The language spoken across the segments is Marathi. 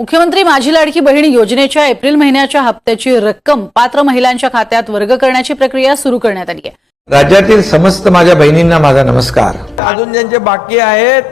मुख्यमंत्री माझी लाडकी बहीण योजनेच्या एप्रिल महिन्याच्या हप्त्याची रक्कम पात्र महिलांच्या खात्यात वर्ग करण्याची प्रक्रिया सुरू करण्यात आली आहे. राज्यातील समस्त माझ्या बहिणींना माझा नमस्कार. अजून ज्यांचे बाकी आहेत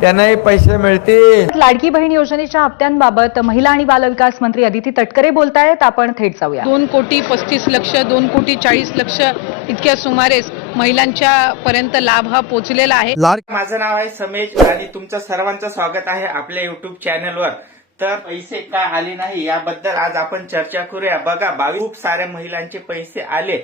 त्यांनाही पैसे मिळतील. लाडकी बहीण योजनेच्या हप्त्यांबाबत महिला आणि बालविकास मंत्री अदिती तटकरे बोलतायत. आपण थेट जाऊया. दोन कोटी पस्तीस लक्ष दोन कोटी चाळीस लक्ष इतक्या सुमारेस महिलांच्या पर्यंत लाभ हा पोहोचलेला आहे. माझं नाव आहे समेश आणि तुमचं सर्वांचं स्वागत आहे आपल्या युट्यूब चॅनलवर तर पैसे का आले नाही याबद्दल आज आपण चर्चा करूया. बघा बावीस खूप साऱ्या महिलांचे पैसे आले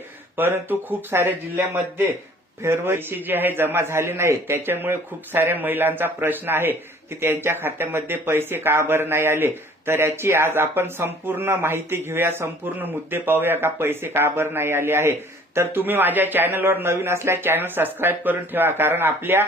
परंतु खूप साऱ्या जिल्ह्यामध्ये फेरवैसे जे आहे जमा झाले नाही. त्याच्यामुळे खूप साऱ्या महिलांचा प्रश्न आहे की त्यांच्या खात्यामध्ये पैसे का बरं नाही आले? तर याची आज आपण संपूर्ण माहिती घेऊया संपूर्ण मुद्दे पाहूया का पैसे का बरं नाही आले आहे. तर तुम्ही माझ्या चॅनलवर नवीन असल्यास चॅनल सबस्क्राईब करून ठेवा कारण आपल्या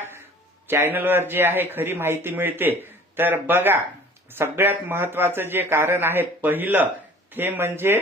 चॅनलवर जे आहे खरी माहिती मिळते. तर बघा सगळ्यात महत्वाचं जे कारण आहे पहिलं ते म्हणजे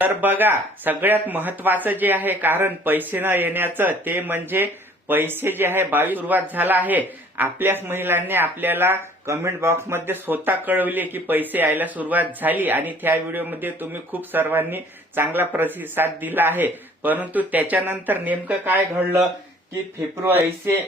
तर बघा सगळ्यात महत्वाचं जे आहे कारण पैसे न येण्याचं ते म्हणजे पैसे जे आहे बावीस सुरुवात झाला आहे. आपल्याच महिलांनी आपल्याला कमेंट बॉक्समध्ये स्वतः कळवले की पैसे यायला सुरुवात झाली आणि त्या व्हिडिओमध्ये तुम्ही खूप सर्वांनी चांगला प्रतिसाद दिला आहे. परंतु त्याच्यानंतर नेमकं काय घडलं की फेब्रुवारीचे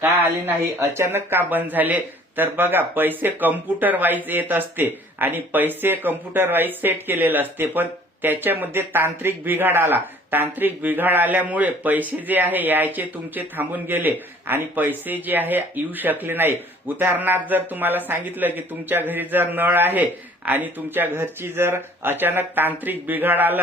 का आले नाही अचानक का बंद झाले? तर बघा पैसे कम्प्युटर वाईज येत असते आणि पैसे कम्प्युटर वाईज सेट केलेले असते. पण त्याच्यामध्ये तांत्रिक बिघाड आला. तांत्रिक बिघाड आल्यामुळे पैसे जे आहे यायचे तुमचे थांबून गेले आणि पैसे जे आहे येऊ शकले नाही. उदाहरणार्थ जर तुम्हाला सांगितलं की तुमच्या घरी जर नळ आहे आणि तुमच्या घरची जर अचानक तांत्रिक बिघाड आलं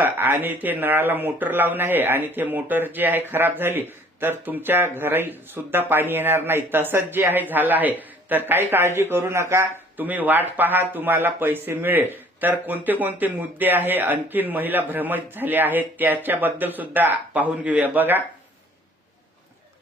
आणि ते नळाला मोटर लावून आहे आणि ते मोटर जे आहे खराब झाली तर तुमच्या घरी सुद्धा पाणी येणार नाही. तसंच जे आहे झालं आहे. तर काही काळजी करू नका. तुम्ही वाट पहा तुम्हाला पैसे मिळेल. तर कोणते कोणते मुद्दे आहे आणखीन महिला भ्रमत झाल्या आहेत त्याच्याबद्दल सुद्धा पाहून घेऊया. बघा.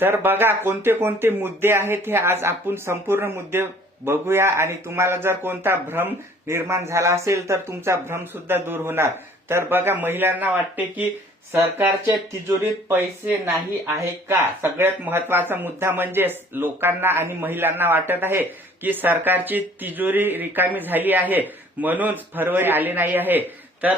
तर बघा कोणते कोणते मुद्दे आहेत हे आज आपण संपूर्ण मुद्दे बघूया. आणि तुम्हाला जर कोणता भ्रम निर्माण झाला असेल तर तुमचा भ्रम सुद्धा दूर होणार. तर बघा महिलांना वाटते की सरकारच्या तिजोरीत पैसे नाही आहे का? सगळ्यात महत्त्वाचा मुद्दा म्हणजे लोकांना आणि महिलांना वाटत आहे की सरकारची तिजोरी रिकामी झाली आहे म्हणून फरवरी आले नाही आहे. तर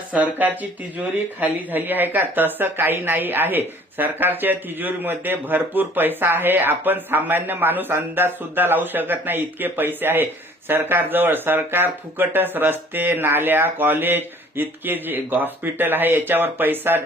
सरकारची तिजोरी खाली झाली आहे का? तसं काही नाही आहे. सरकारच्या तिजोरीमध्ये भरपूर पैसा आहे. आपण सामान्य माणूस अंदाज सुद्धा लावू शकत नाही इतके पैसे आहे. सरकारजवळ सरकार फुकटच रस्ते नाल्या कॉलेज इतके जे हॉस्पिटल आहे याच्यावर पैसा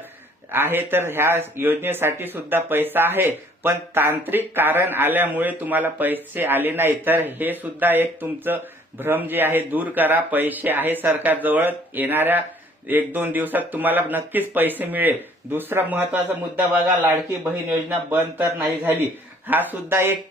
आहे तर ह्या योजनेसाठी सुद्धा पैसा आहे. पण तांत्रिक कारण आल्यामुळे तुम्हाला पैसे आले नाही. तर हे सुद्धा एक तुमचं भ्रम जे आहे दूर करा. पैसे आहे सरकारजवळ. येणाऱ्या एक दोन दिवसात तुम्हाला नक्कीच पैसे मिळेल. दुसरा महत्त्वाचा मुद्दा बघा लाडकी बहीण योजना बंद तर नाही झाली. हा सुद्धा एक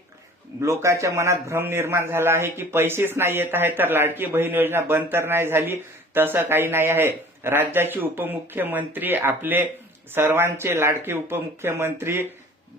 लोकांच्या मनात भ्रम निर्माण झाला आहे की पैसेच नाही येत आहे तर लाडकी बहीण योजना बंद तर नाही झाली? तसं काही नाही आहे. राज्याचे उपमुख्यमंत्री आपले सर्वांचे लाडके उपमुख्यमंत्री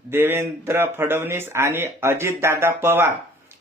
देवेंद्र फडणवीस आणि अजितदादा पवार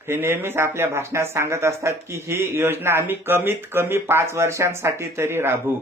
हे नेहमीच आपल्या भाषणात सांगत असतात की ही योजना आम्ही कमीत कमी पाच वर्षांसाठी तरी राबवू.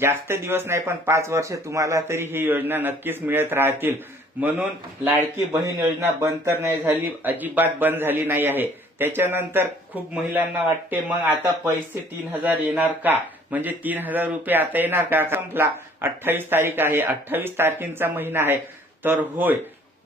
जास्त दिवस नाही पण पाच वर्ष तुम्हाला तरी ही योजना नक्कीच मिळत राहतील. म्हणून लाडकी बहीण योजना बंद तर नाही झाली अजिबात बंद झाली नाही आहे. त्याच्यानंतर खूप महिलांना वाटते मग आता पैसे तीन हजार येणार का? म्हणजे तीन हजार रुपये आता येणार का? संपला. अठ्ठावीस तारीख आहे. अठ्ठावीस तारखेचा महिना आहे. तर होय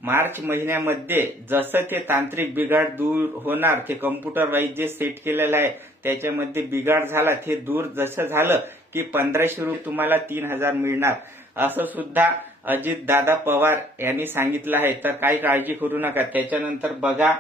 मार्च महिन्यामध्ये जसं ते तांत्रिक बिघाड दूर होणार ते कम्प्युटर वाईज जे सेट केलेलं आहे त्याच्यामध्ये बिघाड झाला ते दूर जसं झालं की पंधराशे रुपये तुम्हाला तीन हजार मिळणार. असं सुद्धा अजित दादा पवार यांनी सांगितलं आहे. तर काही काळजी करू नका. त्याच्यानंतर बघा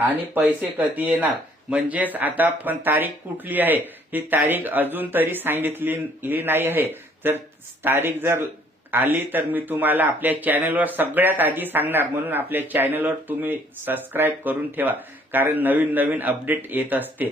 आणि पैसे कधी येणार? म्हणजेच आता पण तारीख कुठली आहे? ही तारीख अजून तरी सांगितली नाही आहे. जर तारीख जर आली तर मी तुम्हाला आपल्या चॅनलवर सगळ्यात आधी सांगणार. म्हणून आपल्या चॅनलवर तुम्ही सबस्क्राईब करून ठेवा. कारण नवीन नवीन अपडेट येत असते.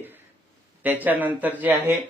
त्याच्यानंतर जे आहे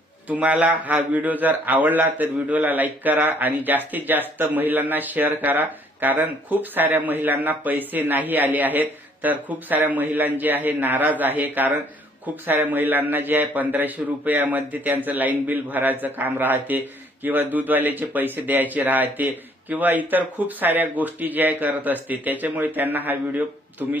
तुम्हाला हा व्हिडिओ जर आवडला तर व्हिडिओला लाईक करा आणि जास्तीत जास्त महिलांना शेअर करा. कारण खूप साऱ्या महिलांना पैसे नाही आले आहेत. तर खूप साऱ्या महिलांचे आहे नाराज आहे. कारण खूप साऱ्या महिलांना जे आहे पंधराशे रुपयामध्ये त्यांचं लाईन बिल भरायचं काम राहते किंवा दूधवाल्याचे पैसे द्यायचे राहते किंवा इतर खूप साऱ्या गोष्टी ज्या आहे करत असते. त्याच्यामुळे त्यांना हा व्हिडिओ तुम्ही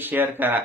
शेअर करा.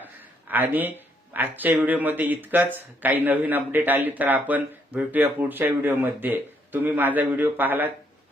आणि आजच्या व्हिडिओमध्ये इतकंच. काही नवीन अपडेट आली तर आपण भेटूया पुढच्या व्हिडिओमध्ये तुम्ही माझा व्हिडिओ पाहिलात.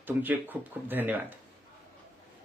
तुमचे खूप खूप धन्यवाद.